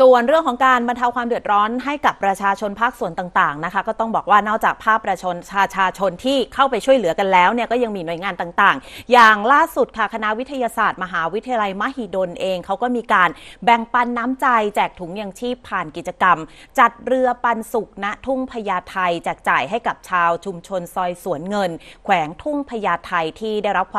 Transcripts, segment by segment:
ส่วนเรื่องของการบรรเทาความเดือดร้อนให้กับประชาชนภาคส่วนต่างๆนะคะ ก็ต้องบอกว่านอกจากภาคประชาชนชาชาชนที่เข้าไปช่วยเหลือกันแล้วเนี่ยก็ยังมีหน่วยงานต่างๆ อย่างล่าสุดค่ะคณะวิทยาศาสตร์ มหาวิทยาลัยมหิดลเองเขาก็มีการแบ่งปันน้ำใจ แจกถุงยังชีพผ่านกิจกรรม จัดเรือปันสุกณทุ่งพญาไทแจกจ่ายให้กับชาวชุมชนซอยสวนเงิน แขวงทุ่งพญาไทที่ได้รับคว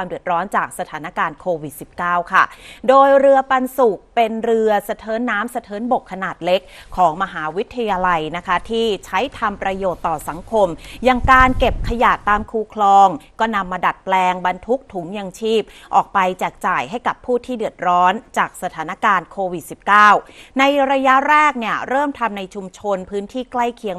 ามเดือดร้อนจากสถานการณ์โควิด -19 ค่ะ โดยเรือปันสุกเป็นเรือสะเทินน้ำสะเทินบกขนาดเล็กของมหาวิทยาลัยนะคะ ที่ใช้ทำประโยชน์ต่อสังคม อย่างการเก็บขยะตามคูคลอง ก็นำมาดัดแปลงบรรทุกถุงยังชีพ ออกไปแจกจ่ายให้กับผู้ที่เดือดร้อนจากสถานการณ์โควิด -19 ในระยะแรกเนี่ยเริ่มทำในชุมชนพื้นที่ใกล้เคียง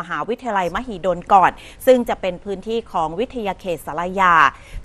มหาวิทยาลัยมหิดลก่อน ซึ่งจะเป็นพื้นที่ของวิทยาเขตสารยา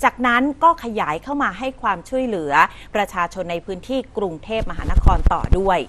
จากนั้นก็ขยายเข้ามาให้ความช่วยเหลือ ประชาชนในพื้นที่กรุงเทพมหานครต่อด้วย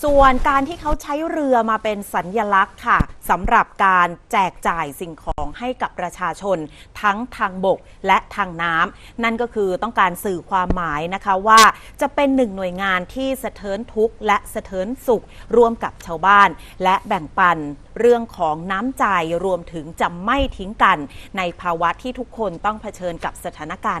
ส่วนการที่เขาใช้เรือมาเป็นสัญญลักษณ์ค่ะสำหรับการแจกจ่ายสิ่งของให้กับประชาชน ทั้งทางบกและทางน้ำนั่นก็คือต้องการสื่อความหมายนะคะว่าจะเป็นหนึ่งหน่วยงานที่สะเทินทุกข์และสะเทินสุขร่วมกับชาวบ้าน และแบ่งปันเรื่องของน้ำใจรวมถึงจะไม่ทิ้งกัน ในภาวะที่ทุกคนต้องเผชิญกับสถานการ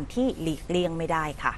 ณ์ที่หลีกเลี่ยงไม่ได้ค่ะ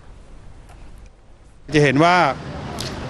จะเห็นว่า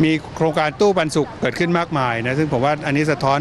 มีโครงการตู้ปันสุขเกิดขึ้นมากมายนะซึ่งผมว่าอันนี้สะท้อน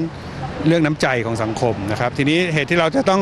เรื่องน้ำใจของสังคมนะครับทีนี้เหตุที่เราจะต้อง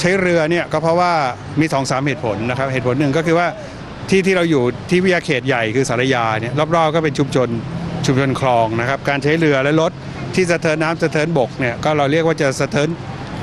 ใช้เรือเนี่ยก็เพราะว่ามีสองสามเหตุผลนะครับเหตุผลหนึ่งก็คือว่าที่ที่เราอยู่ที่วิทยาเขตใหญ่คือสารยาเนี่ยรอบๆก็เป็นชุมชนชุมชนคลองนะครับการใช้เรือและรถที่สะเทินน้ำสะเทินบกเนี่ยก็เราเรียกว่าจะสะเทิน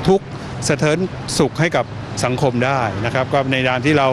ทุกสะเทินสุขให้กับสังคมได้นะครับก็ในด้านที่เรา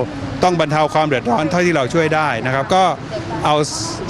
ต้องบรรเทาความเดือดร้อนเท่าที่เราช่วยได้นะครับ ก็เอา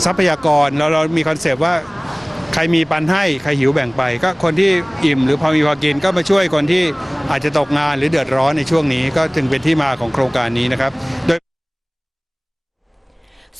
ทรัพยากรแล้วเรามีคอนเซปต์ว่าใครมีปันให้ใครหิวแบ่งไป ก็คนที่อิ่มหรือพอมีพอกินก็มาช่วยคนที่อาจจะตกงานหรือเดือดร้อนในช่วงนี้ ก็จึงเป็นที่มาของโครงการนี้นะครับโดย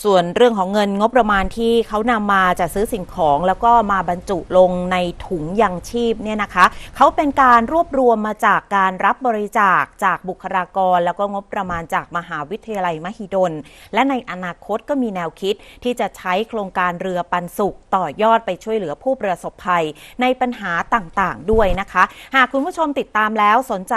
ส่วนเรื่องของเงินงบประมาณที่เขานำมาจะซื้อสิ่งของแล้วก็มาบรรจุลงในถุงยังชีพเนี่ยนะคะเขาเป็นการรวบรวมมาจากการรับบริจาคจากบุคลากร แล้วก็งบประมาณจากมหาวิทยาลัยมหิดล และในอนาคตก็มีแนวคิดที่จะใช้โครงการเรือปันสุขต่อยอดไปช่วยเหลือผู้ประสบภัย ในปัญหาต่างๆ ด้วยนะคะ หากคุณผู้ชมติดตามแล้วสนใจ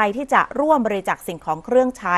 ที่จะร่วมบริจาคสิ่งของเครื่องใช้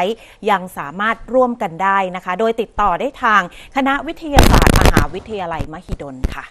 ยังสามารถร่วมกันได้นะคะ โดยติดต่อได้ทางคณะวิทยาศาสตร์ มหาวิทยาลัยมหิดลค่ะ